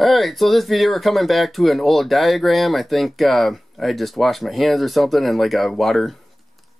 Alright, so this video we're coming back to an old diagram. I think uh, I just washed my hands or something and like a water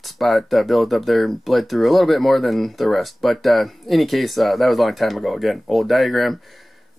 spot uh, built up there bled through a little bit more than the rest. But uh, any case, uh, that was a long time ago. Again, old diagram.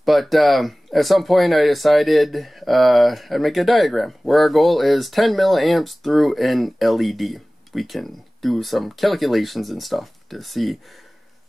But um, at some point I decided uh, I'd make a diagram where our goal is 10 milliamps through an LED. We can do some calculations and stuff to see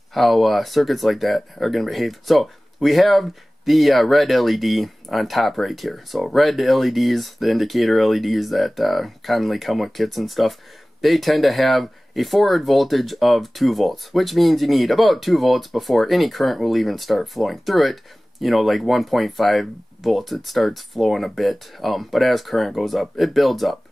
how uh, circuits like that are going to behave. So we have the uh, red LED on top right here. So red LEDs, the indicator LEDs that uh, commonly come with kits and stuff, they tend to have a forward voltage of 2 volts, which means you need about 2 volts before any current will even start flowing through it. You know, like 1.5 volts, it starts flowing a bit, um, but as current goes up, it builds up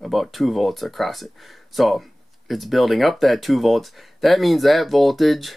about 2 volts across it. So it's building up that 2 volts. That means that voltage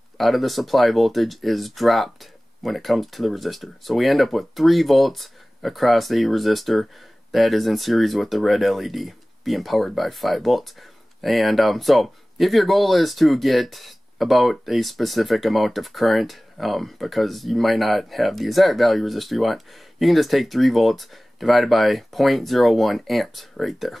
out of the supply voltage is dropped when it comes to the resistor. So we end up with 3 volts across the resistor that is in series with the red LED being powered by 5 volts. And um, so if your goal is to get about a specific amount of current, um, because you might not have the exact value resistor you want, you can just take 3 volts divided by 0.01 amps right there.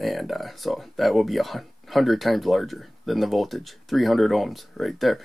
And uh, so that will be a 100 times larger than the voltage, 300 ohms right there.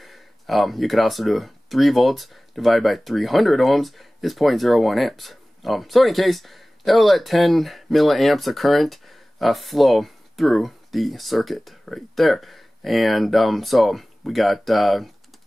Um, you could also do 3 volts divided by 300 ohms is 0.01 amps. Um, so in any case, that will let 10 milliamps of current uh, flow through the circuit right there. And um, so we got, uh,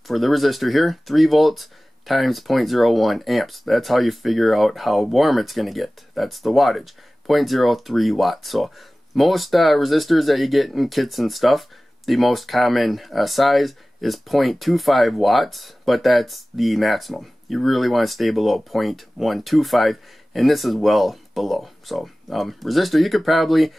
for the resistor here, 3 volts times 0.01 amps. That's how you figure out how warm it's going to get. That's the wattage, 0.03 watts. So most uh, resistors that you get in kits and stuff, the most common uh, size is 0.25 watts, but that's the maximum. You really want to stay below 0.125, and this is well below. So um, resistor, you could probably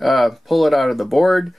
uh, pull it out of the board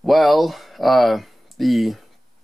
while uh, the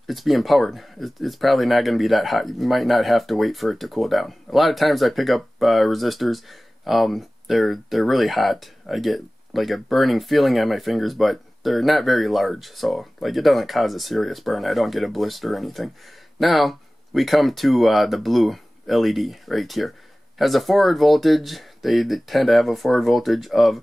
it's being powered. It's probably not going to be that hot. You might not have to wait for it to cool down. A lot of times I pick up uh, resistors. Um, they're they're really hot. I get like a burning feeling on my fingers, but they're not very large, so like it doesn't cause a serious burn. I don't get a blister or anything. Now we come to uh, the blue LED right here. Has a forward voltage. They, they tend to have a forward voltage of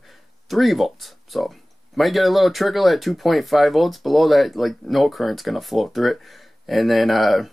3 volts. So might get a little trickle at 2.5 volts. Below that, like no current's going to flow through it. And then uh,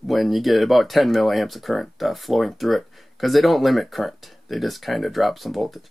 when you get about 10 milliamps of current uh, flowing through it, because they don't limit current, they just kind of drop some voltage.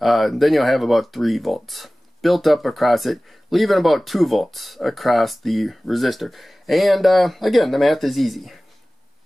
Uh, then you'll have about 3 volts built up across it, leaving about 2 volts across the resistor. And uh, again, the math is easy.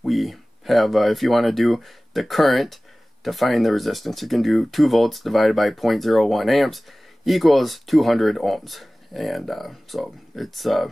We have, uh, if you want to do the current to find the resistance, you can do 2 volts divided by 0.01 amps equals 200 ohms. And uh, so it's, uh,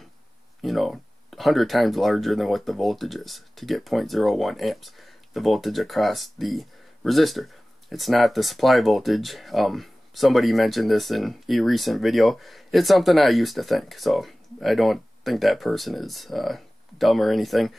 you know, 100 times larger than what the voltage is to get 0.01 amps, the voltage across the resistor. It's not the supply voltage. Um, somebody mentioned this in a recent video. It's something I used to think, so I don't think that person is uh, dumb or anything.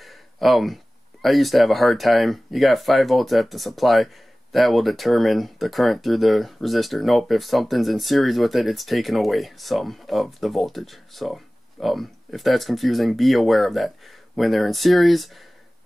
Um, I used to have a hard time. You got 5 volts at the supply. That will determine the current through the resistor. Nope, if something's in series with it, it's taken away some of the voltage. So um, if that's confusing, be aware of that. When they're in series,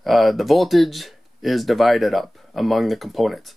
uh, the voltage is divided up among the components.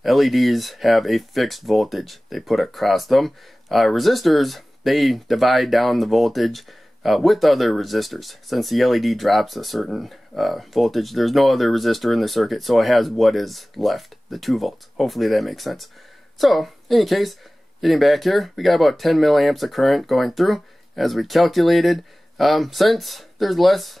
LEDs have a fixed voltage they put across them. Uh, resistors, they divide down the voltage uh, with other resistors. Since the LED drops a certain uh, voltage, there's no other resistor in the circuit, so it has what is left, the 2 volts. Hopefully that makes sense. So, in any case, getting back here, we got about 10 milliamps of current going through as we calculated. Um, since there's less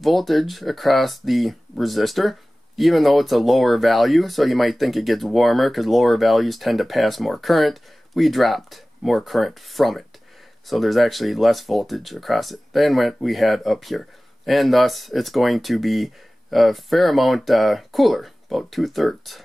voltage across the resistor, even though it's a lower value, so you might think it gets warmer because lower values tend to pass more current, we dropped more current from it. So there's actually less voltage across it than what we had up here. And thus, it's going to be a fair amount uh, cooler, about two-thirds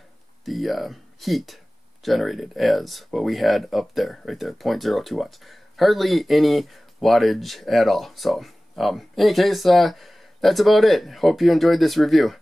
the uh, heat generated as what we had up there, right there, 0.02 watts. Hardly any wattage at all. So, um, in any case, uh, that's about it. Hope you enjoyed this review.